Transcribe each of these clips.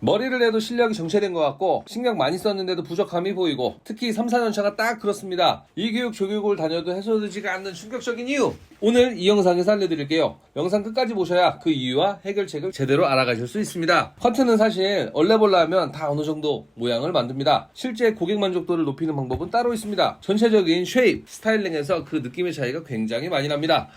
머리를 해도 실력이 정체된 것 같고 신경 많이 썼는데도 부족함이 보이고 특히 3, 4년차가 딱 그렇습니다. 이 교육 조교육을 다녀도 해소되지가 않는 충격적인 이유 오늘 이 영상에서 알려드릴게요. 영상 끝까지 보셔야 그 이유와 해결책을 제대로 알아가실 수 있습니다. 커트는 사실 얼레벌레 하면 다 어느 정도 모양을 만듭니다. 실제 고객 만족도를 높이는 방법은 따로 있습니다. 전체적인 쉐입, 스타일링에서 그 느낌의 차이가 굉장히 많이 납니다.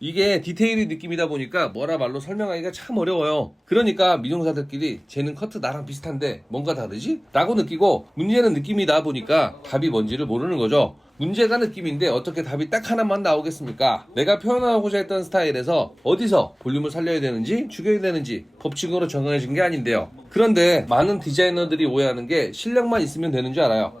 이게 디테일이 느낌이다 보니까 뭐라 말로 설명하기가 참 어려워요. 그러니까 미용사들끼리 쟤는 커트 나랑 비슷한데 뭔가 다르지? 라고 느끼고 문제는 느낌이다 보니까 답이 뭔지를 모르는 거죠. 문제가 느낌인데 어떻게 답이 딱 하나만 나오겠습니까? 내가 표현하고자 했던 스타일에서 어디서 볼륨을 살려야 되는지 죽여야 되는지 법칙으로 정해진 게 아닌데요. 그런데 많은 디자이너들이 오해하는 게 실력만 있으면 되는 줄 알아요.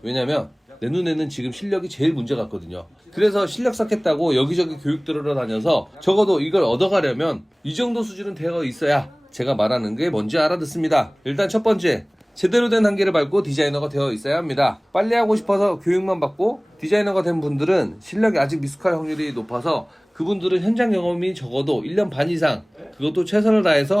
왜냐면 내 눈에는 지금 실력이 제일 문제 같거든요. 그래서 실력 쌓겠다고 여기저기 교육 들으러 다녀서 적어도 이걸 얻어가려면 이 정도 수준은 되어 있어야 제가 말하는 게 뭔지 알아듣습니다. 일단 첫 번째, 제대로 된 한계를 밟고 디자이너가 되어 있어야 합니다. 빨리 하고 싶어서 교육만 받고 디자이너가 된 분들은 실력이 아직 미숙할 확률이 높아서 그분들은 현장 경험이 적어도 1년 반 이상 그것도 최선을 다해서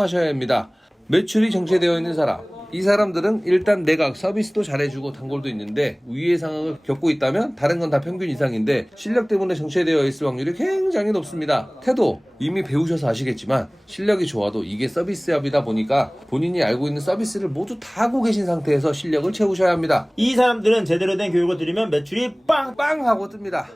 하셔야 합니다. 매출이 정체되어 있는 사람 이 사람들은 일단 내가 서비스도 잘해주고 단골도 있는데 위의 상황을 겪고 있다면 다른 건 다 평균 이상인데 실력 때문에 정체되어 있을 확률이 굉장히 높습니다. 태도 이미 배우셔서 아시겠지만 실력이 좋아도 이게 서비스업이다 보니까 본인이 알고 있는 서비스를 모두 다 하고 계신 상태에서 실력을 채우셔야 합니다. 이 사람들은 제대로 된 교육을 들으면 매출이 빵! 빵 하고 뜹니다.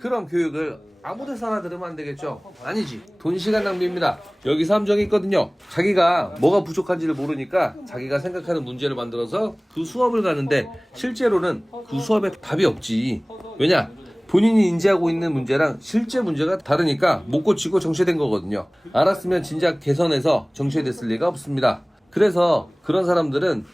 그럼 교육을 아무 데서나 들으면 안 되겠죠? 아니지. 돈 시간 낭비입니다. 여기서 함정이 있거든요. 자기가 뭐가 부족한지를 모르니까 자기가 생각하는 문제를 만들어서 그 수업을 가는데 실제로는 그 수업에 답이 없지. 왜냐? 본인이 인지하고 있는 문제랑 실제 문제가 다르니까 못 고치고 정체된 거거든요. 알았으면 진작 개선해서 정체됐을 리가 없습니다. 그래서 그런 사람들은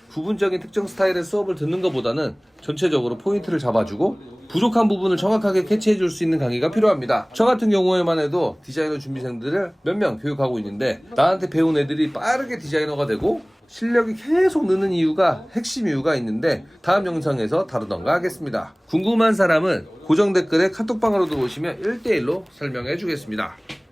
부분적인 특정 스타일의 수업을 듣는 것보다는 전체적으로 포인트를 잡아주고 부족한 부분을 정확하게 캐치해 줄 수 있는 강의가 필요합니다. 저 같은 경우에만 해도 디자이너 준비생들을 몇 명 교육하고 있는데 나한테 배운 애들이 빠르게 디자이너가 되고 실력이 계속 느는 이유가 핵심 이유가 있는데 다음 영상에서 다루던가 하겠습니다. 궁금한 사람은 고정 댓글에 카톡방으로 들어오시면 1대1로 설명해 주겠습니다.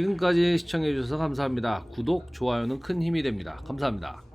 지금까지 시청해 주셔서 감사합니다. 구독, 좋아요는 큰 힘이 됩니다. 감사합니다.